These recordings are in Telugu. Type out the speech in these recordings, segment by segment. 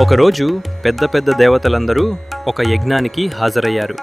ఒకరోజు పెద్ద పెద్ద దేవతలందరూ ఒక యజ్ఞానికి హాజరయ్యారు.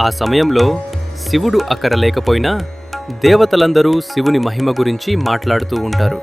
ఆ సమయంలో శివుడు అక్కడ లేకపోయినా దేవతలందరూ శివుని మహిమ గురించి మాట్లాడుతూ ఉంటారు.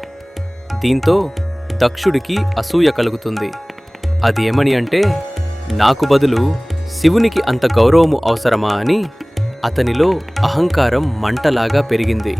దీంతో దక్షుడికి అసూయ కలుగుతుంది. అది ఏమని అంటే నాకు బదులు శివునికి అంత గౌరవము అవసరమా? అని అతనిలో అహంకారం మంటలాగా పెరిగింది.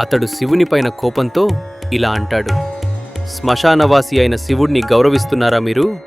అతడు శివునిపైన కోపంతో ఇలా అంటాడు. శ్మశానవాసి అయిన శివుడిని గౌరవిస్తున్నారా మీరు?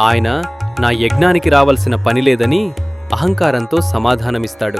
ఆయన నా యజ్ఞానికి రావాల్సిన పని లేదని అహంకారంతో సమాధానమిస్తాడు.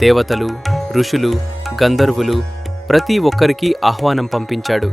దేవతలు ఋషులు గంధర్వులు ప్రతి ఒక్కరికి ఆహ్వానం పంపించాడు.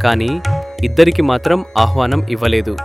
కానీ ఇద్దరికి మాత్రం ఆహ్వానం ఇవ్వలేదు.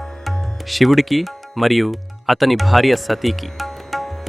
శివుడికి మరియు అతని భార్య సతీకి.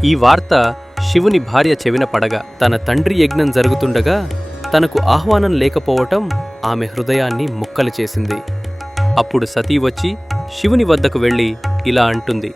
ఈ వార్త శివుని భార్య చెవిన పడగా తన తండ్రి యజ్ఞం జరుగుతుండగా తనకు ఆహ్వానం లేకపోవటం ఆమె హృదయాన్ని ముక్కలు చేసింది. అప్పుడు సతీ వచ్చి శివుని వద్దకు వెళ్ళి ఇలా అంటుంది.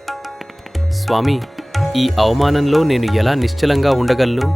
స్వామి ఈ అవమానంలో నేను ఎలా నిశ్చలంగా ఉండగలను?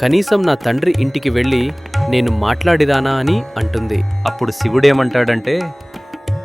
కనీసం నా తండ్రి ఇంటికి వెళ్ళి నేను మాట్లాడిదానా అని అంటుంది. అప్పుడు శివుడేమంటాడంటే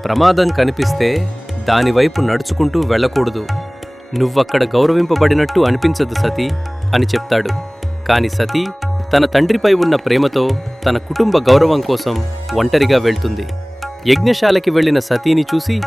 ప్రమాదం కనిపిస్తే దానివైపు నడుచుకుంటూ వెళ్ళకూడదు. నువ్వక్కడ గౌరవింపబడినట్టు అనిపించదు సతీ అని చెప్తాడు. కాని సతీ తన తండ్రిపై ఉన్న ప్రేమతో తన కుటుంబ గౌరవం కోసం ఒంటరిగా వెళ్తుంది. యజ్ఞశాలకి వెళ్ళిన సతీని చూసి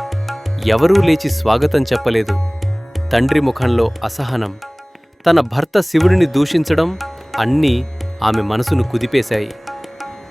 ఎవరూ లేచి స్వాగతం చెప్పలేదు. తండ్రి ముఖంలో అసహనం తన భర్త శివుడిని దూషించడం అన్నీ ఆమె మనసును కుదిపేశాయి.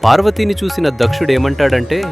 పార్వతీని చూసిన దక్షుడేమంటాడంటే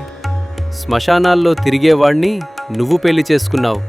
శ్మశానాల్లో తిరిగేవాణ్ణి నువ్వు పెళ్ళి చేసుకున్నావు.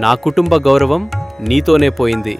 నా కుటుంబ గౌరవం నీతోనే పోయింది.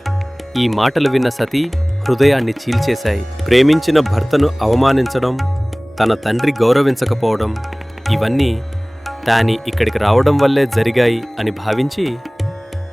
ఈ మాటలు విన్న సతీ హృదయాన్ని చీల్చేశాయి. ప్రేమించిన భర్తను అవమానించడం తన తండ్రి గౌరవించకపోవడం ఇవన్నీ తాని ఇక్కడికి రావడం వల్లే జరిగాయి అని భావించి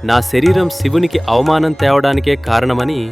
నా శరీరం శివునికి అవమానం తేవడానికే కారణమని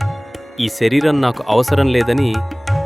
ఈ శరీరం నాకు అవసరం లేదని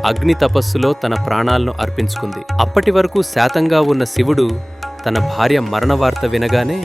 అగ్ని తపస్సులో తన ప్రాణాలను అర్పించుకుంది. అప్పటి వరకు శాతంగా ఉన్న శివుడు తన భార్య మరణ వార్త వినగానే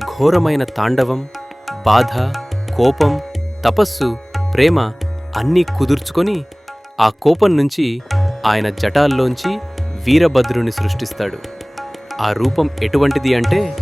ఘోరమైన తాండవం బాధ కోపం తపస్సు ప్రేమ అన్నీ కుదుర్చుకొని ఆ కోపం నుంచి ఆయన జటాల్లోంచి వీరభద్రుని సృష్టిస్తాడు. ఆ రూపం ఎటువంటిది అంటే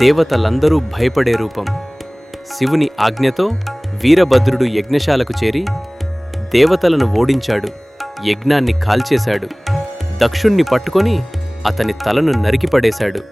దేవతలందరూ భయపడే రూపం. శివుని ఆజ్ఞతో వీరభద్రుడు యజ్ఞశాలకు చేరి దేవతలను ఓడించాడు యజ్ఞాన్ని కాల్చేశాడు దక్షుణ్ణి పట్టుకొని అతని తలను నరికిపడేశాడు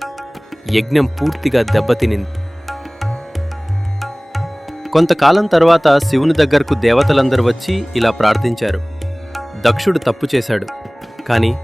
యజ్ఞం పూర్తిగా దెబ్బతినింది. కొంతకాలం తర్వాత శివుని దగ్గరకు దేవతలందరూ వచ్చి ఇలా ప్రార్థించారు. దక్షుడు తప్పు చేశాడు. కానీ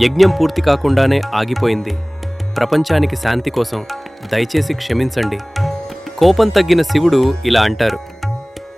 యజ్ఞం పూర్తి కాకుండానే ఆగిపోయింది. ప్రపంచానికి శాంతి కోసం దయచేసి క్షమించండి. కోపం తగ్గిన శివుడు ఇలా అంటారు.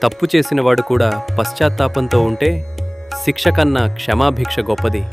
తప్పు చేసినవాడు కూడా పశ్చాత్తాపంతో ఉంటే శిక్ష కన్నా క్షమాభిక్ష గొప్పది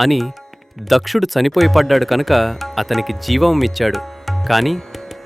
అని దక్షుడు చనిపోయి పడ్డాడు కనుక అతనికి జీవం ఇచ్చాడు. కానీ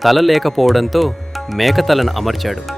తల లేకపోవడంతో మేకతలను అమర్చాడు.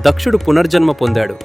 దక్షుడు పునర్జన్మ పొందాడు.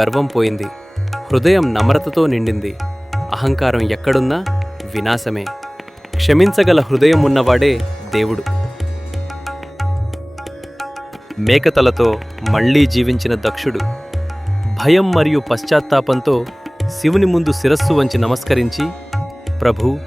గర్వం పోయింది. హృదయం నమ్రతతో నిండింది. అహంకారం ఎక్కడున్నా వినాశమే. క్షమించగల హృదయం ఉన్నవాడే దేవుడు. మేకతలతో మళ్ళీ జీవించిన దక్షుడు. భయం మరియు పశ్చాత్తాపంతో శివుని ముందు శిరస్సు వంచి నమస్కరించి ప్రభూ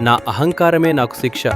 నా అహంకారమే నాకు శిక్ష.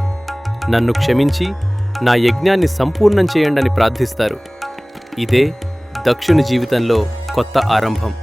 నన్ను క్షమించి నా యజ్ఞాన్ని సంపూర్ణం చేయండని ప్రార్థిస్తారు. ఇదే దక్షుని జీవితంలో కొత్త ఆరంభం.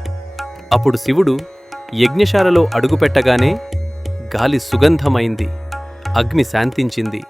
అప్పుడు శివుడు యజ్ఞశాలలో అడుగుపెట్టగానే గాలి సుగంధమైంది అగ్ని శాంతించింది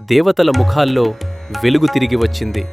దేవతల ముఖాల్లో వెలుగు తిరిగి వచ్చింది.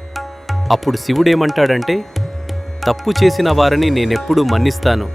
అప్పుడు శివుడేమంటాడంటే తప్పు చేసిన వారిని నేనెప్పుడూ మన్నిస్తాను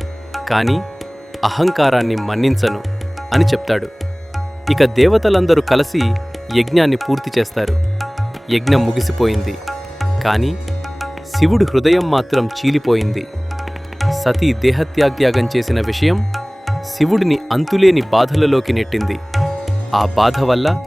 కానీ అహంకారాన్ని మన్నించను అని చెప్తాడు. ఇక దేవతలందరూ కలిసి యజ్ఞాన్ని పూర్తి చేస్తారు. యజ్ఞం ముగిసిపోయింది. కానీ శివుడి హృదయం మాత్రం చీలిపోయింది. సతీ దేహత్యాగ్యాగం చేసిన విషయం శివుడిని అంతులేని బాధలలోకి నెట్టింది. ఆ బాధ వల్ల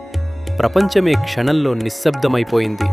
ప్రపంచమే క్షణంలో నిశ్శబ్దమైపోయింది.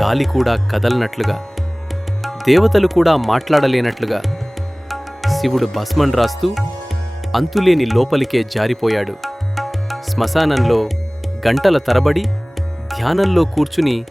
గాలి కూడా కదలనట్లుగా దేవతలు కూడా మాట్లాడలేనట్లుగా శివుడు భస్మం రాస్తూ అంతులేని లోపలికే జారిపోయాడు. శ్మశానంలో గంటల తరబడి ధ్యానంలో కూర్చుని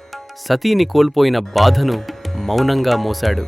సతీని కోల్పోయిన బాధను మౌనంగా మోశాడు.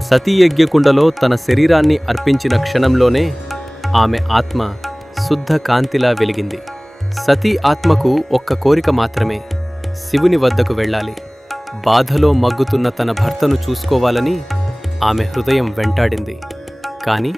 సతీయజ్ఞకుండలో తన శరీరాన్ని అర్పించిన క్షణంలోనే ఆమె ఆత్మ శుద్ధ కాంతిలా వెలిగింది. సతీ ఆత్మకు ఒక్క కోరిక మాత్రమే శివుని వద్దకు వెళ్ళాలి. బాధలో మగ్గుతున్న తన భర్తను చూసుకోవాలని ఆమె హృదయం వెంటాడింది. కాని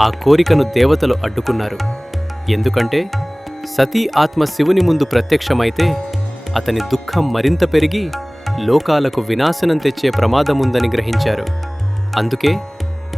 ఆ కోరికను దేవతలు అడ్డుకున్నారు. ఎందుకంటే సతీ ఆత్మ శివుని ముందు ప్రత్యక్షమైతే అతని దుఃఖం మరింత పెరిగి లోకాలకు వినాశనం తెచ్చే ప్రమాదముందని గ్రహించారు. అందుకే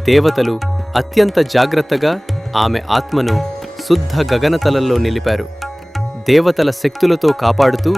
దేవతలు అత్యంత జాగ్రత్తగా ఆమె ఆత్మను శుద్ధ గగనతలల్లో నిలిపారు. దేవతల శక్తులతో కాపాడుతూ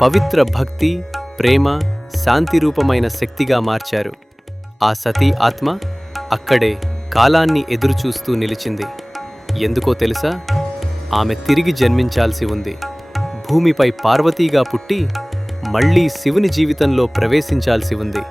పవిత్ర భక్తి ప్రేమ శాంతి రూపమైన శక్తిగా మార్చారు. ఆ సతీ ఆత్మ అక్కడే కాలాన్ని ఎదురుచూస్తూ నిలిచింది. ఎందుకో తెలుసా? ఆమె తిరిగి జన్మించాల్సి ఉంది. భూమిపై పార్వతీగా పుట్టి మళ్ళీ శివుని జీవితంలో ప్రవేశించాల్సి ఉంది.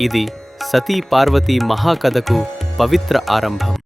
ఇది సతీ పార్వతీ మహాకథకు పవిత్ర ఆరంభం.